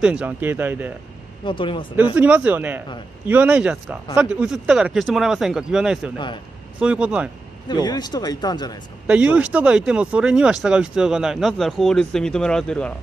ってんじゃん携帯で。まあ撮りますね。で映りますよね、はい。言わないじゃないですか、はい。さっき映ったから消してもらえませんか？って言わないですよね、はい。そういうことなんよ。でも言う人がいたんじゃないですか？だ言う人がいてもそれには従う必要がない。なぜなら法律で認められてるから、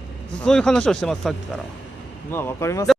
そういう話をしてますさっきから。まあわかります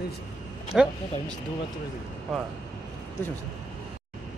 え？なんかありました動画撮られてるはい。どうしました？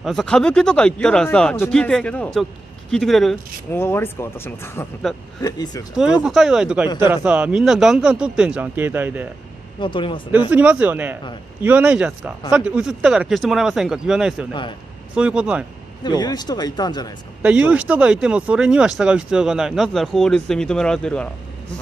あのさ歌舞伎とか行ったらさちょ聞いて。ちょ聞いてくれる？もう終わりっすか私のターンだ いいっすよ東横界隈とか行ったらさみんなガンガン撮ってんじゃん携帯で。まあ撮りますね。で映りますよね、はい。言わないじゃないですか、はい。さっき映ったから消してもらえませんかって言わないですよね、はい。そういうことなんよでも言う人がいたんじゃないですか？だ言う人がいてもそれには従う必要がない。なぜなら法律で認められてるから、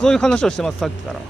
そういう話をしてますさっきから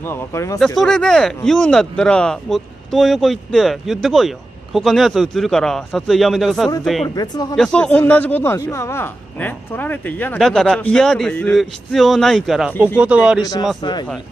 まあわかりますでけど。それでうん。言うんだったら、もう東横行って言ってこいよ。他のやつ映るから撮影やめてくださいそれとこれ別の話いやそう同じことなんですよ。今はねうん。取られて嫌な気だから嫌です。必要ないからお断りします、聞い。はい。い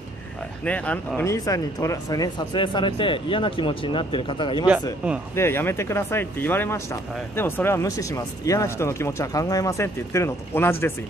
ね、あお兄さんにとらそれ、ね、撮影されて嫌な気持ちになってる方がいます、うん。でやめてくださいって言われました、い。でもそれは無視します。嫌な人の気持ちは考えませんって言ってるのと同じです今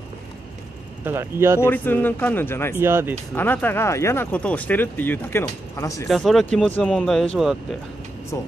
だから嫌です。法律云々かんぬんじゃないです。嫌です。あなたが嫌なことをしてるっていうだけの話でいやすそれは気持ちの問題でしょだって。そう。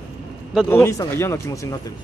だってお兄さんが嫌な気持ちになってる。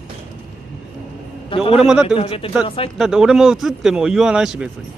いや俺もだってやめてあげてくだだだって俺も映っても言わないし別に。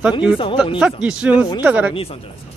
さっきお兄さんはお兄さっき一瞬映ったからでもお兄さんはお兄さんじゃないですか。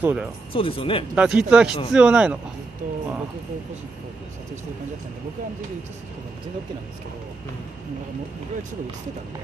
そうだよ。そうですよね。だから必要必要ないの、ずっとああ僕こう個人こう撮影してる感じだったんで僕は全然映すことも全然 OK なんですけど、なんかもう僕はすごい映ってたんで、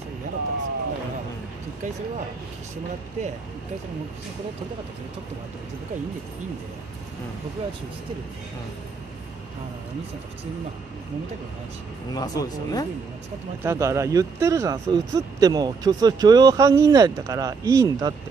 それ嫌だったんですよ。だから、一回それは消してもらって一回それもこれ撮りたかったらそれ撮ってもらっても僕はいいんでいいんで僕はちょっとてるんで、あ兄さんと普通にまあ揉みたくもないしまあそうですよね。だから言ってるじゃん。そう映ってもそれ許容範囲内だからいいんだって。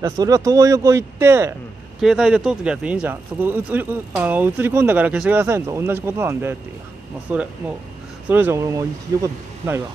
だそれは東横行って、携帯で撮ってるやついいんじゃん。そこうつうあの映り込んだから消してくださいと同じことなんでっていう。もうそれもうそれ以上俺もう言うことないわ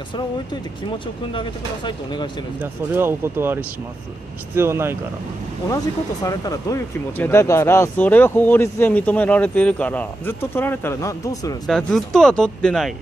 やそれは置いといて気持ちを汲んであげてくださいとお願いしてるんです。それはお断りします。必要ないから。同じことされたらどういう気持ちいやになるんですか？だからそれは法律で認められてるから。ずっと取られたらなどうするんですか？ずっとは取ってない。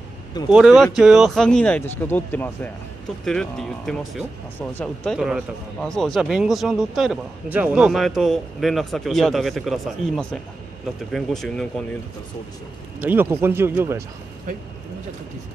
俺は許容範囲取内でしか取ってません。ってるって言ってますよ。あそうじゃあ訴えれば。取られたから。あそうじゃあ弁護士呼んで訴えれば。じゃあお名前と連絡先教えてあげてください。言いません。だって弁護士うんぬんかんぬん言うんだったらそうですよ今ここに呼べばいいじゃんはい。じゃあ撮っていいですか？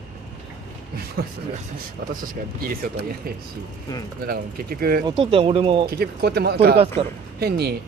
私としかいいですよとは言えないし、うん。だから結局取って俺も結局こうやってま取り返すから。変に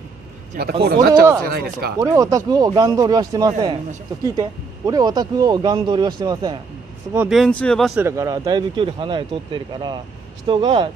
またあ口論になっちゃうわけじゃないですか。俺はオタクをガン取りはしてません。聞いて。俺はオタクをガン取りはしてません。そこの電柱柱からだいぶ距離離れて撮ってるから人が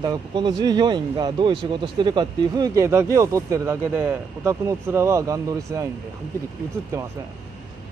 だからここの従業員がどういう仕事してるかっていう風景だけを撮ってるだけでオタクの面はガン取りしてないんではっきり映ってません。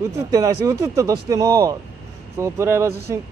映ってないし映ったとしてもそのプライバシー侵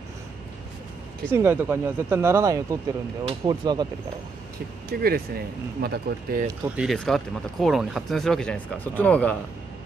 侵害とかには絶対ならないように撮ってるんで俺法律分かってるから。結局ですね、うん。またこうやって取っていいですかってまた口論に発展するわけじゃないですか。そっちの方が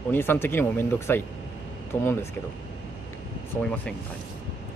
お兄さん的にも面倒くさいと思うんですけど。そう思いませんか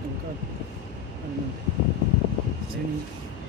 僕はあの普通に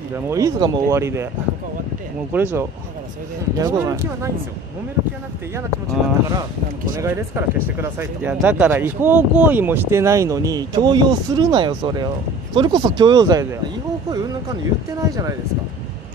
いやもういいですかもう終わりで。ここは終わって。もうこれ以上。だからそれで。やることない。揉める気はないんですよ。揉める気はなくて嫌な気持ちになったからお願いですから消してくださいといやだから違法行為もしてないのに強要するなよそれを。それこそ強要罪だよ。違法行為うんぬんかんぬん言ってないじゃないですか。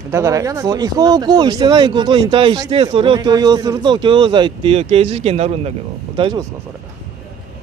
だからその違法行為してないことに対してそれを強要すると強要罪っていう刑事事件になるんだけど。大丈夫ですかそれ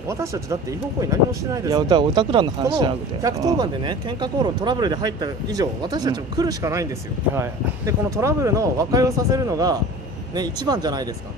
私たちだって違法行為何もしてないです。よいやだからおたくらのこ話じゃなくて。の110番でね喧嘩口論トラブルで入った以上私たちも来るしかないんですよ、うんはい。でこのトラブルの和解をさせるのが、ね、一番じゃないですか。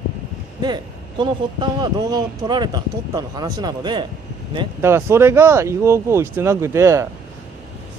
でこの発端は動画を撮られた撮ったの話なのでね。だからそれが違法行為してなくて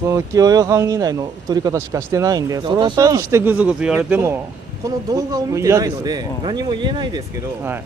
その許容範囲内の取り方しかしてないんでそれに対してグズグズ言われても、この動画を見てないので何も言えないですけど、はい、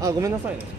あごめんなさいね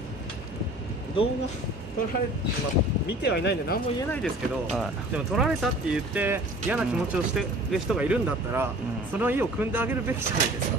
動画撮られ、まあ、見てはいないんで何も言えないですけど、はでも撮られたって言って嫌な気持ちをしてる人がいるんだったら、うん。その意を組んであげるべきじゃないですか。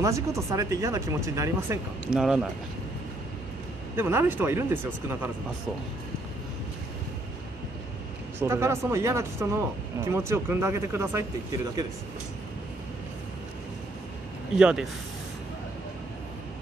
同じことされて嫌な気持ちになりませんか？ならない。でもなる人はいるんですよ少なからず。あそう。だからその嫌な人の気持ちを組んであげてくださいって言ってるだけです、嫌です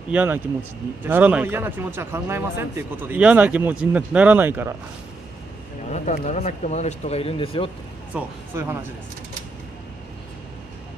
嫌な気持ちにならないから。嫌な気持ちは考えませんっていうことでいい嫌な気持持ちになならないから。あなたはならなくてもなる人がいるんですよそうそういう話です。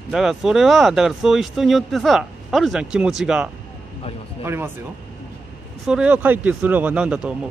だからそれはだからそういう人によってさあるじゃん気持ちが。ありますね。ありますよ。それを解決するのが何だと思う？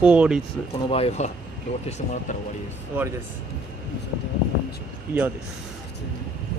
法律。この場合は動画消してもらったら終わりです。終わりです。嫌です。普通に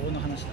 法の話だ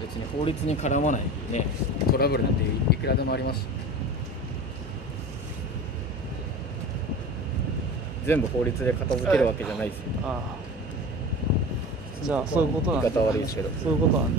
別に法律に絡まないねトラブルなんていくらでもありますし。全部法律で片付けるわけじゃないですよ。ああじゃあそういうことなんだ。言い方悪いですけど。そういうことなん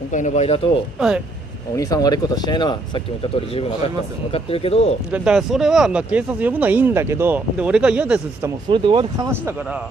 今回の場合だとだはい。お兄さん悪いことはしないのはさっきも言った通り十分分かって分かってるけどだだからそれはまあ警察呼ぶのはいいんだけどで俺が嫌ですって言ったらもうそれで終わる話だから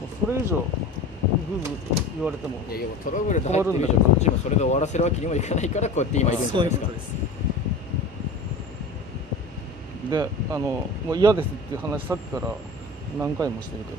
もうそれ以上グズグズ言われても。いやいやトラブルで入ってる以上こっちもそれで終わらせるわけにもいかないからこうやって今いるんじゃそうないですかことです。であのもう嫌ですっていう話さっきから何回もしてるけ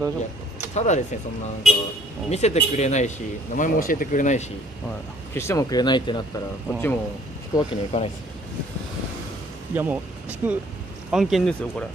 ど大丈夫？ただですねそんななんか見せてくれないし名前も教えてくれないしは消してもくれないってなったらこっちも聞くわけにはいかないですよ。いいやもう聞く案件ですよこれ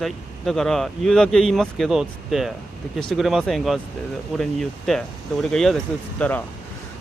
だだから言うだけ言いますけどつってで消してくれませんか？つってで俺に言ってで俺が嫌ですっつったら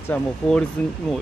じゃあもう法律にもう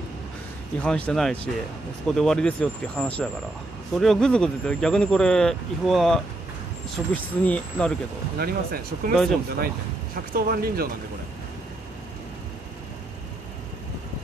違反してないしそこで終わりですよっていう話だからそれをぐずぐず言って逆にこれ違法な職質になるけど。なりません。職務質問じゃないんで。110番臨場なんでこ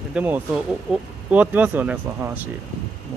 れ。でもそうおお終わってますよねその話。終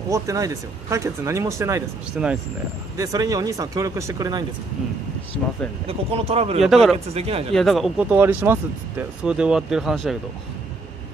もわってないですよ。解決何もしてないですもん。うしてないですね。でそれにお兄さん協力してくれないんですうん。しませんね。でここのトラブルいやだからが解決できないじゃないいやですか。だからお断りしますっつってそれで終わってる話だけど。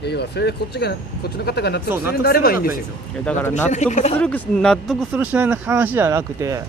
いや要はそれでこっちがこっちの方が納得するんであればいいんですよ。いやだから納納得得しない。する納得するしないの話じゃなくて。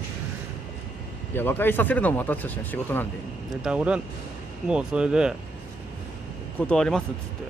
いや和解させるのも私たちの仕事なんで。でだから俺はもうそれで断りますっつって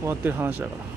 終わってる話だから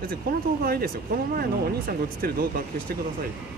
別にこの動画はいいですよ。この前のお兄さんが映ってる動画消してください